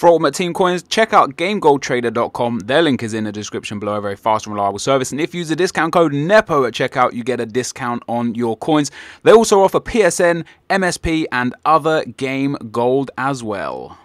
For Ultimate Team coins, check out GameGoldTrader.com. Their link is in the description below. A very fast and reliable service. And if you use the discount code NEPO at checkout, you get a discount on your coins. They also offer PSN, MSP, and other game gold as well.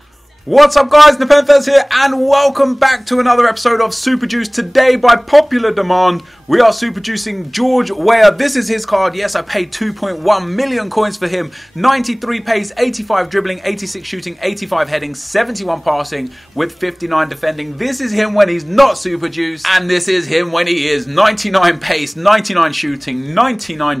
What's up guys, NepentheZ here and welcome back to another episode of Super Juice. Today by popular demand, we are super juicing George Weah. This is his card. Yes, I paid 2.1 million coins for him. 93 pace, 85 dribbling, 86 shooting, 85 heading, 71 passing with 59 defending. This is him when he's not super juice and this is him when he is 99 pace, 99 shooting, 99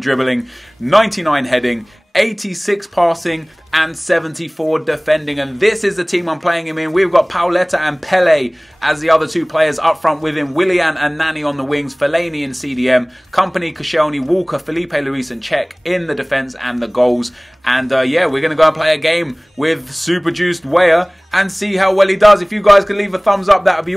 dribbling, 99 heading, 86 passing and 74 defending. And this is the team I'm playing him in. We've got Pauleta and Pele as the other two players up front with him. Willian and Nani on the wings. Fellaini and CDM. Kompany, Koscielny, Walker, Filipe Luis and Cech in the defence and the goals. And uh, yeah, we're going to go and play a game with Super Juiced Weah and see how well he does. If you guys could leave a thumbs up, that would be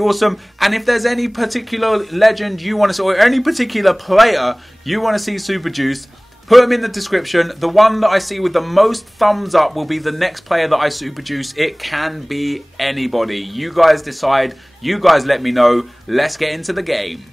awesome. And if there's any particular legend you want to see, or any particular player you want to see Super Juiced, Put them in the description. The one that I see with the most thumbs up will be the next player that I super juice. It can be anybody. You guys decide. You guys let me know. Let's get into the game.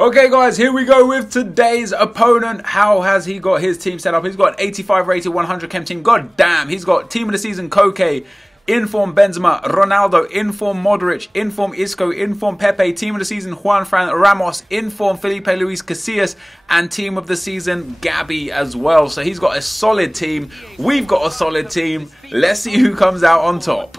Okay guys, here we go with today's opponent. How has he got his team set up? He's got 85 rated 100 chem team. God damn, he's got team of the season Koke, Inform Benzema, Ronaldo, Inform Modric, Inform Isco, Inform Pepe, Team of the Season Juanfran Ramos, Inform Filipe Luis Casillas, and Team of the Season Gabi as well. So he's got a solid team. We've got a solid team. Let's see who comes out on top.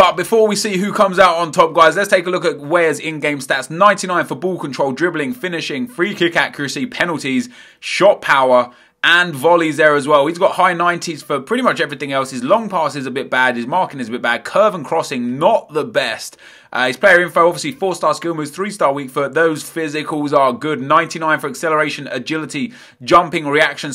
But before we see who comes out on top, guys, let's take a look at Weah's in-game stats. 99 for ball control, dribbling, finishing, free kick accuracy, penalties, shot power, and volleys there as well. He's got high 90s for pretty much everything else. His long pass is a bit bad. His marking is a bit bad. Curve and crossing, not the best. Uh, his player info, obviously, 4-star skill moves, 3-star weak foot. Those physicals are good. 99 for acceleration, agility, jumping, reaction,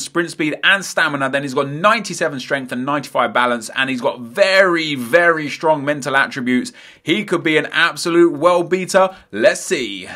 sprint speed, and stamina. Then he's got 97 strength and 95 balance. And he's got very, very strong mental attributes. He could be an absolute well beater. Let's see.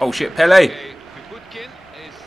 Oh shit, Pele.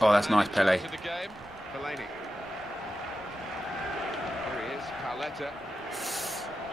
Oh, that's nice, Pele.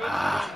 Ah.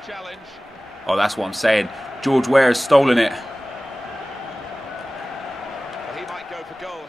Oh, that's what I'm saying. George Weah has stolen it.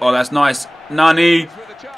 Oh, that's nice. Nani.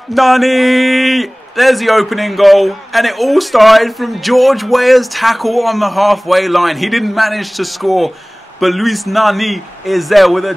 Nani! There's the opening goal. And it all started from George Weah's tackle on the halfway line. He didn't manage to score. But Luis Nani is there with a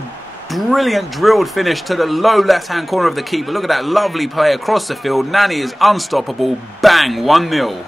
Brilliant drilled finish to the low left-hand corner of the keeper. Look at that lovely play across the field. Nani is unstoppable. Bang, 1-0.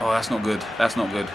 Oh, that's not good. That's not good.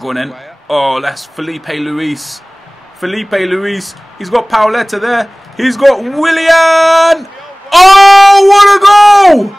Go on then. Oh, that's Filipe Luis. Filipe Luis. He's got Pauleta there. He's got Willian. Oh, what a goal!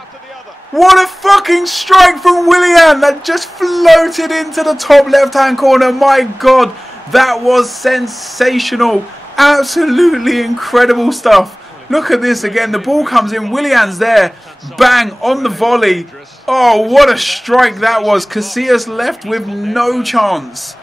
Fucking strike from Willian that just floated into the top left-hand corner. My God, that was sensational. Absolutely incredible stuff. Look at this again. The ball comes in. Willian's there. Bang on the volley. Oh, what a strike that was. Casillas left with no chance.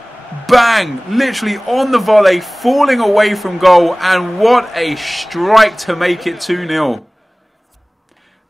Bang. Literally on the volley, falling away from goal. And what a strike to make it 2-0.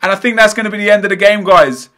And I think that's going to be the end of the game, guys.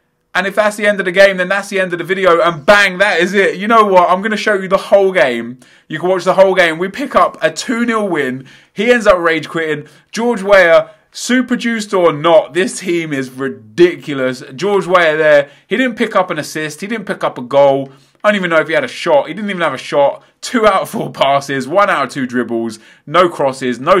And if that's the end of the game, then that's the end of the video. And bang, that is it. You know what? I'm going to show you the whole game. You can watch the whole game. We pick up a 2-0 win. He ends up rage quitting. George Weah, super juiced or not, this team is ridiculous. George Weah there, he didn't pick up an assist. He didn't pick up a goal. I don't even know if he had a shot. He didn't even have a shot. Two out of four passes, one out of two dribbles, no crosses, no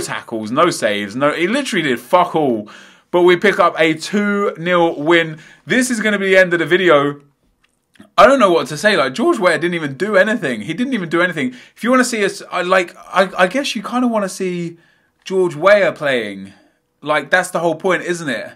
tackles, no saves. No, he literally did fuck all but we pick up a 2-0 win. This is going to be the end of the video. I don't know what to say. Like George Weah didn't even do anything. He didn't even do anything. If you want to see us, I like. I, I guess you kind of want to see George Weah playing. Like that's the whole point, isn't it?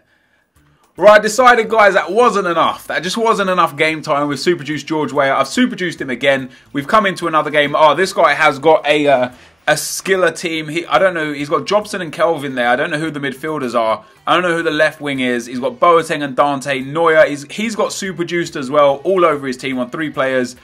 Right, I decided, guys, that wasn't enough. That just wasn't enough game time with Superjuice George Weah. I've Super Juiced him again. We've come into another game. Oh, this guy has got a uh, a skiller team. He, I don't know. He's got Jobson and Kelvin there. I don't know who the midfielders are. I don't know who the left wing is. He's got Boateng and Dante. Neuer. He's, he's got super juiced as well, all over his team on three players.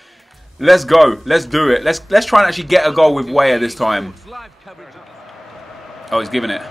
Let's go. Let's do it. Let's let's try and actually get a goal with Weah this time. Oh, he's giving it.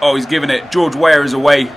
Oh, he's giving it. George Weah is away.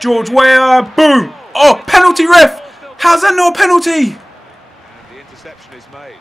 George Weah, boom! Oh, penalty ref! How's that not a penalty? The interception is made.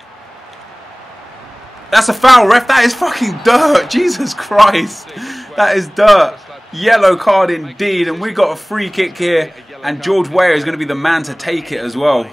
That's a foul, ref. That is fucking dirt. Jesus Christ. That is dirt. Yellow card indeed. And we got a free kick here. And George Weah is going to be the man to take it as well.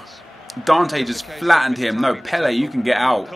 Dante just flattened him. No, Pele, you can get out.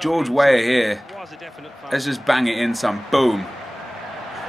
George Weah here. Let's just bang it in some. Boom.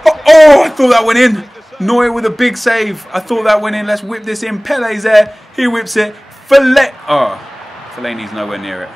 Oh, oh, I thought that went in. Neuer with a big save. I thought that went in. Let's whip this in. Pele's there. He whips it. Fillet. Oh, ah, Fellaini's nowhere near it.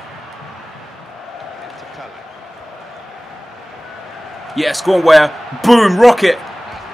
Yes, go on, Weah. Boom, rocket.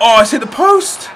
Oh, it's hit the post.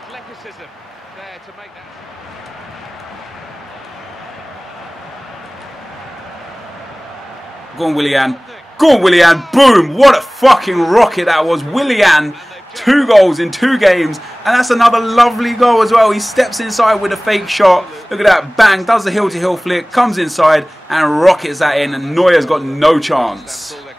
Go on, Willian. Go on, Willian. Boom. What a fucking rocket that was. Willian, two goals in two games. And that's another lovely goal as well. He steps inside with a fake shot. Look at that. Bang. Does the hill-to-hill flick. Comes inside and rockets that in. And Neuer's got no chance.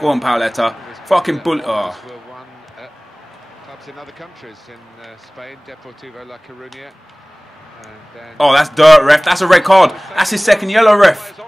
Go on, Pauleta. Fucking bull. Oh. Ah. clubs in other countries in Spain, Deportivo La Coruña. Oh, that's dirt, ref. That's a red card. That's his second yellow, ref.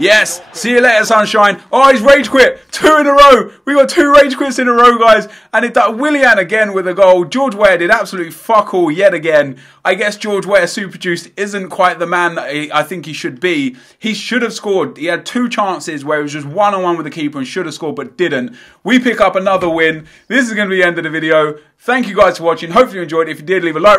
Yes. See you later, sunshine. Oh, he's rage quit. Two in a row. We got two rage quits in a row, guys. And it that Willian again with a goal. George Weah did absolutely fuck all yet again. I guess George Weah Super isn't quite the man that he, I think he should be. He should have scored. He had two chances where he was just one on one with the keeper and should have scored but didn't. We pick up another win. This is going to be the end of the video. Thank you guys for watching. Hopefully you enjoyed. If you did, leave a like,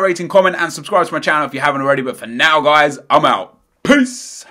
rating, comment, and subscribe to my channel if you haven't already. But for now, guys, I'm out. Peace.